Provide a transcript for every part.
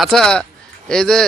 আচ্ছা এই যে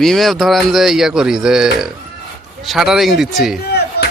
বিমে ধরেন যে ইয়া করি যে শাটারিং দিচ্ছি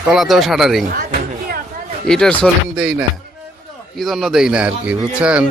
তলাতেও শাটারিং। ইটের সোলিং দেই না কি জন্য দেই না আর কি বুঝছেন?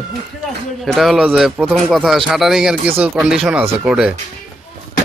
সেটা হলো যে প্রথম কথা শাটারিং এর কিছু কন্ডিশন আছে কোডে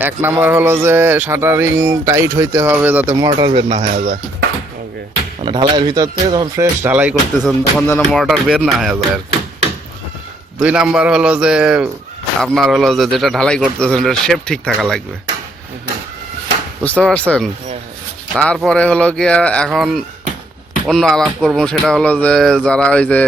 এক নাম্বার হলো যে শাটারিং টাইট হইতে হবে যাতে মর্টার বের না হয়ে যায়। ওকে মানে ঢালাইয়ের ভিতর থেকে যখন ফ্রেশ ঢালাই করতেছেন তখন যেন মর্টার বের না হয়ে যায় আর কি। দুই নাম্বার হলো যে আপনার হলো যে যেটা ঢালাই করতেছেন এটার শেপ ঠিক থাকা লাগবে। বুঝতে পারছেন? হ্যাঁ হ্যাঁ। তারপরে হলো গিয়া এখন অন্য আলাপ করব সেটা হলো যে যারা ওই যে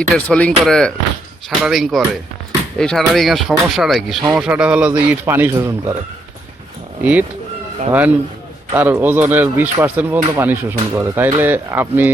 ইটের সোলিং করে শাটারিং করে এই শাটারিং এর সমস্যাটা কি? সমস্যাটা হলো যে ইট পানি শোষণ করে। ইট তার ওজনের বিশ পার্সেন্ট পর্যন্ত পানি শোষণ করে। তাইলে আপনি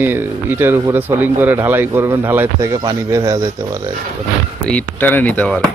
ইটের উপরে সোলিং করে ঢালাই করবেন ঢালাই থেকে পানি বের হয়ে যেতে পারে। মানে ইট টেনে নিতে পারে।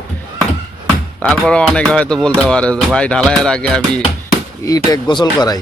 তারপরে অনেকে হয়তো বলতে পারে যে ভাই ঢালাইয়ের আগে আমি ইটে গোসল করাই।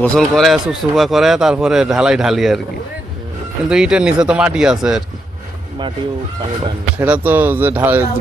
গোসল করে সুপসুপা করে তারপরে ঢালাই ঢালি আর কি। কিন্তু ইটের নিচে তো মাটি আছে আর কি। মাটিও সেটা তো যে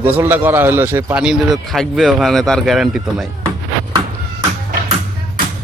গোসলটা করা হলো সে পানি থাকবে ওখানে তার গ্যারান্টি তো নাই।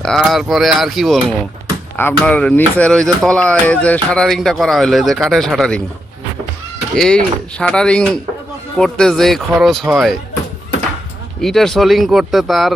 তারপরে আর কি বলব? আপনার নিচের ওই যে তলায় যে শাটারিংটা করা হলো এই যে কাঠের শাটারিং। এই শাটারিং করতে যে খরচ হয় ইটের সোলিং করতে তার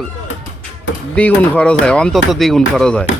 দ্বিগুণ খরচ হয় অন্তত দ্বিগুণ খরচ হয়।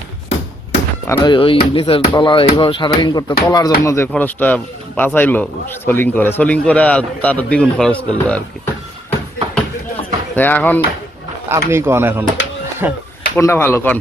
মানে ওই- ওই নিচের তলা এইভাবে শাটারিং করতে তলার জন্য যে খরচটা বাঁচাইলো সোলিং করে সোলিং করে আর তার দ্বিগুণ খরচ করল আর কি। এখন আপনি কন এখন? কোনটা ভালো কন?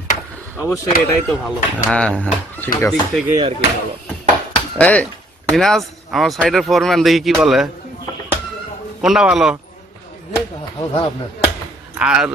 অবশ্যই এটাই তো ভালো। হ্যাঁ হ্যাঁ ঠিক আছে দিক থেকেই আর কি ভালো। এই মিনাজ আমার সাইডের ফোরম্যান দেখি কি বলে। কোনটা ভালো? আর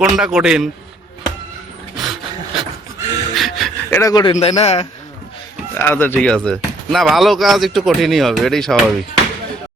কোনটা কঠিন? এটা কঠিন, তাই না? আচ্ছা ঠিক আছে। না, ভালো কাজ একটু কঠিনই হবে, এটাই স্বাভাবিক।